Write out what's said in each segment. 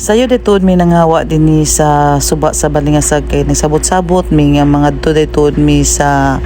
Sayo detod mi nangawa din ni sa suba sa balingasag kay nagsabot-sabot. Mi nga mga detod mi sa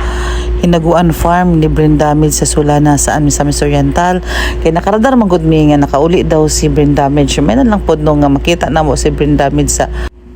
Hinaguan Farm ni Brenda Mid sa Sulana sa amin sa Miss Oriental. Kay nakaradar man gud mi nga nakauli daw si Brenda Mid may lang pod no nga makita na mo si Brenda Mid sa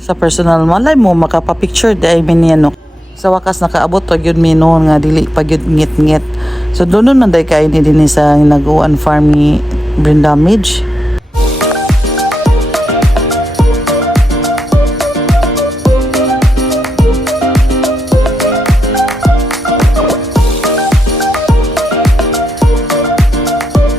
sa personal malay mo makapa-picture di ay niya no? Sa wakas nakaabot pag yun minon nga dili pag yun ngit-ngit. So doon man day kay ni din sa Hinaguan Farm ni Brenda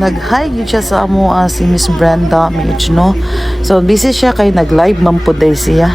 Nag-hi gyud siya sa amo ah, si Miss Brenda Mitch, no? So busy siya kay nag-live man po day siya.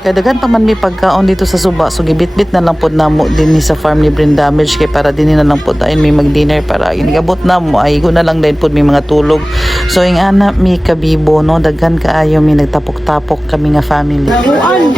Kaya daghan pa man may pagkaon dito sa suba so gibitbit na lang po namo din ni sa farm ni Brenda Mitch kay para din na lang po tayo may mag-dinner para inigabot na mo ay na lang din po may mga tulog. So ing ana mi kabibo no daghan kaayo mi nagtapok-tapok kami nga family. Buwan.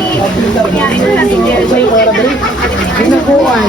Buwan.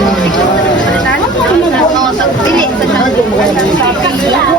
Tapos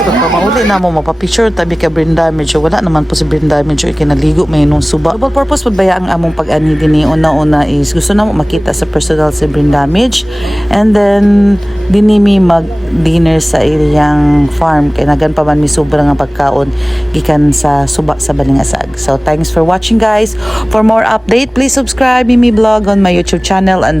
pag pamauli na mo, mapapicture tabi ka brain damage. Wala naman po si brain damage. Kinaligo may nung suba. Double purpose po baya ang among pag-ani din ni una-una is gusto na mo makita sa personal si brain damage. And then, dinimi mag-dinner sa iyang farm. Kaya nagan pa man mi sobrang nga pagkaon gikan sa suba sa Balingasag. So, thanks for watching guys. For more update, please subscribe Mimi Vlog on my YouTube channel and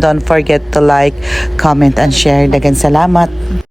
don't forget to like, comment, and share. Dagan salamat.